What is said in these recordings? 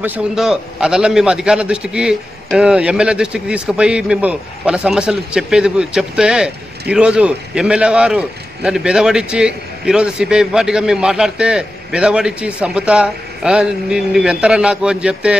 సమస్య ఉందో అదల్లా మేము అధికారుల దృష్టికి ఎమ్మెల్యే దృష్టికి తీసుకుపోయి మేము వాళ్ళ సమస్యలు చెప్పేది చెప్తే ఈరోజు ఎమ్మెల్యే వారు నన్ను బెదవడిచ్చి ఈరోజు సిపిఐ పార్టీగా మేము మాట్లాడితే బెదవడిచ్చి సంపుతా నువ్వు నీ- నువ్వెంతరా నాకు అని చెప్తే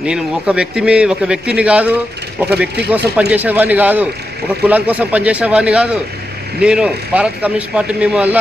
నేను ఒక వ్యక్తి మీ ఒక వ్యక్తిని కాదు ఒక వ్యక్తి కోసం పనిచేసేవాడిని కాదు ఒక కులం కోసం పనిచేసేవాడిని కాదు. నేను భారత్ కమ్యూనిస్ట్ పార్టీ మేము వల్ల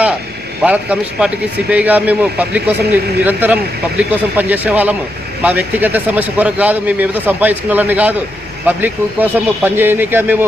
భారత్ కమ్యూనిస్ట్ పార్టీకి సిపిఐగా మేము పబ్లిక్ కోసం నిరంతరం పబ్లిక్ కోసం పనిచేసే వాళ్ళము మా వ్యక్తిగత సమస్య కొరకు కాదు మేము ఏదో సంపాదించుకున్నాలని వాళ్ళని కాదు. పబ్లిక్ కోసం పనిచేయనికే మేము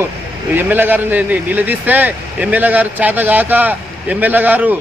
ఎమ్మెల్యే గారిని నిలదీస్తే ఎమ్మెల్యే గారు చేతగాక ఎమ్మెల్యే గారు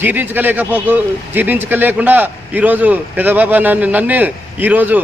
జీర్ణించలేకపోకు జీర్ణించలేకుండా జీర్ణించకలేకుండా ఈరోజు పెద్దబాబా నన్ను నన్ను ఈరోజు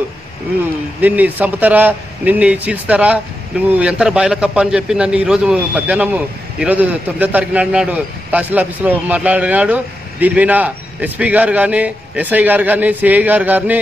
నిన్ను చంపుతారా నిన్ను చీల్స్తారా నువ్వు ఎంత బాయిల కప్ప అని చెప్పి నన్ను ఈరోజు మధ్యాహ్నము ఈరోజు తొమ్మిదో తారీఖు నాడు నాడు తహసీల్ ఆఫీస్లో మాట్లాడినాడు. దీని మీద ఎస్పీ గారు కానీ ఎస్ఐ గారు కానీ సిఐ గారు గారిని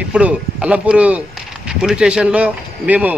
ఇప్పుడు అల్లంపూరు పోలీస్ స్టేషన్లో మేము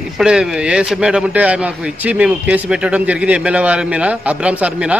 ఇప్పుడే ఏఎస్ఎం మేడం ఉంటే ఆమెకు ఇచ్చి మేము కేసు పెట్టడం జరిగింది ఎమ్మెల్యే వారి మీద అబ్రామ్ సార్ మీద.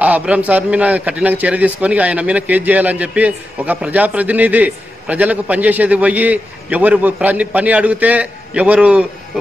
ఆ అబ్రామ్ సార్ మీద కఠినంగా చర్య తీసుకొని ఆయన మీద కేసు చేయాలని చెప్పి ఒక ప్రజాప్రతినిధి ప్రజలకు పనిచేసేది పోయి ఎవరు పని పని అడిగితే ఎవరు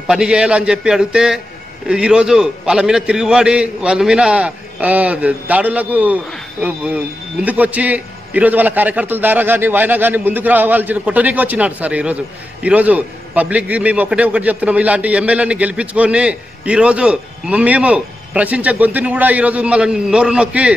పని చేయాలని చెప్పి అడిగితే ఈరోజు వాళ్ళ మీద తిరుగుబాడి వాళ్ళ మీద దాడులకు ముందుకొచ్చి ఈరోజు వాళ్ళ కార్యకర్తల ద్వారా కానీ వాయినా కానీ ముందుకు రావాల్సిన కుట్టనీకి వచ్చినాడు సార్ ఈరోజు. ఈరోజు పబ్లిక్ మేము ఒకటే ఒకటి చెప్తున్నాం ఇలాంటి ఎమ్మెల్యేని గెలిపించుకొని ఈరోజు మేము ప్రశ్నించే గొంతుని కూడా ఈరోజు మన నోరు నొక్కి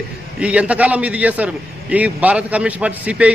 ఈ ఎంతకాలం ఇది చేస్తారు. ఈ భారత కమ్యూనిస్ట్ పార్టీ సిపిఐ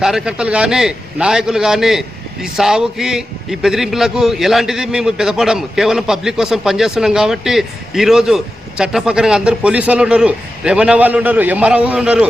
కార్యకర్తలు కానీ నాయకులు కానీ ఈ సావుకి ఈ బెదిరింపులకు ఎలాంటిది మేము బెదపడం? కేవలం పబ్లిక్ కోసం పనిచేస్తున్నాం కాబట్టి ఈరోజు చట్టపక్కన అందరూ పోలీసు వాళ్ళు ఉన్నారు రెవెన్యూ వాళ్ళు ఉన్నారు ఎంఆర్ఓ ఉన్నారు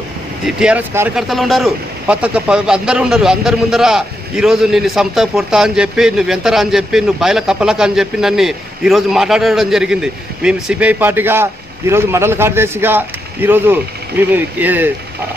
టీఆర్ఎస్ కార్యకర్తలు ఉన్నారు కొత్త కొత్త- అందరూ ఉన్నారు అందరి ముందర ఈరోజు నేను సంత పుడతా అని చెప్పి నువ్వు ఎంతరా అని చెప్పి నువ్వు బయల కప్పలక అని చెప్పి నన్ను ఈరోజు మాట్లాడడం జరిగింది. మేము సిపిఐ పార్టీగా ఈరోజు మండల కార్యదర్శిగా ఈరోజు మేము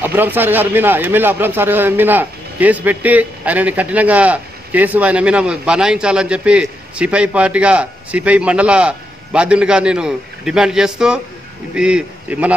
అబ్రామ్ సార్ గారి మీద ఎమ్మెల్యే అబ్రామ్ సార్ గారి మీద కేసు పెట్టి ఆయనని కఠినంగా కేసు ఆయన మీద బనాయించాలని చెప్పి సిపిఐ పార్టీగా సిపిఐ మండల బాధ్యునిగా నేను డిమాండ్ చేస్తూ ఈ మన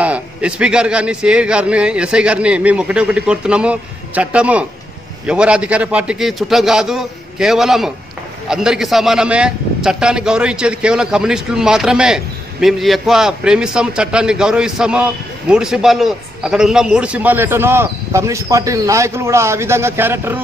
ఎస్పీ గారు కానీ సిఐ గారిని ఎస్ఐ గారిని మేము ఒకటే ఒకటి కోరుతున్నాము. చట్టము ఎవరు అధికార పార్టీకి చుట్టం కాదు కేవలం అందరికీ సమానమే. చట్టాన్ని గౌరవించేది కేవలం కమ్యూనిస్టులు మాత్రమే. మేము ఎక్కువ ప్రేమిస్తాము చట్టాన్ని గౌరవిస్తాము. మూడు సింబాలు అక్కడ ఉన్న మూడు సింబాలు ఎటనో కమ్యూనిస్ట్ పార్టీ నాయకులు కూడా ఆ విధంగా క్యారెక్టర్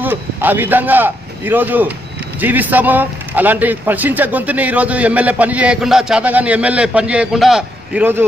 ఆ విధంగా ఈరోజు జీవిస్తాము అలాంటి ప్రశ్నించే గొంతుని ఈరోజు ఎమ్మెల్యే పని చేయకుండా చేతగాని ఎమ్మెల్యే పని చేయకుండా ఈరోజు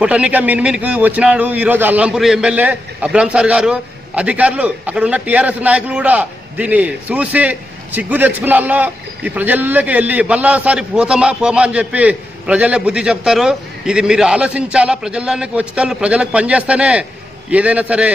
కుటనిక మినిమినికి వచ్చినాడు ఈరోజు అల్లంపూర్ ఎమ్మెల్యే అబ్రామ్ సార్ గారు. అధికారులు అక్కడ ఉన్న టీఆర్ఎస్ నాయకులు కూడా దీన్ని చూసి సిగ్గు తెచ్చుకున్నాళ్ళలో ఈ ప్రజల్లోకి వెళ్ళి మళ్ళాసారి పోతామా పోమా అని చెప్పి ప్రజలే బుద్ధి చెప్తారు. ఇది మీరు ఆలోచించాలా? ప్రజల్లోకి వచ్చిన ప్రజలకు పనిచేస్తేనే ఏదైనా సరే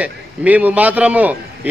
మేము మాత్రము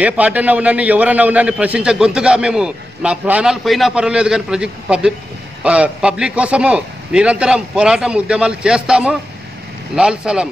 ఏ పార్టీ అయినా ఉన్నాని ఎవరైనా ఉన్నాని ప్రశ్నించే గొంతుగా మేము నా ప్రాణాలు పోయినా పర్వాలేదు కానీ ప్రజ పబ్లిక్ పబ్లిక్ కోసము నిరంతరం పోరాటం ఉద్యమాలు చేస్తాము. లాల్ సలాం.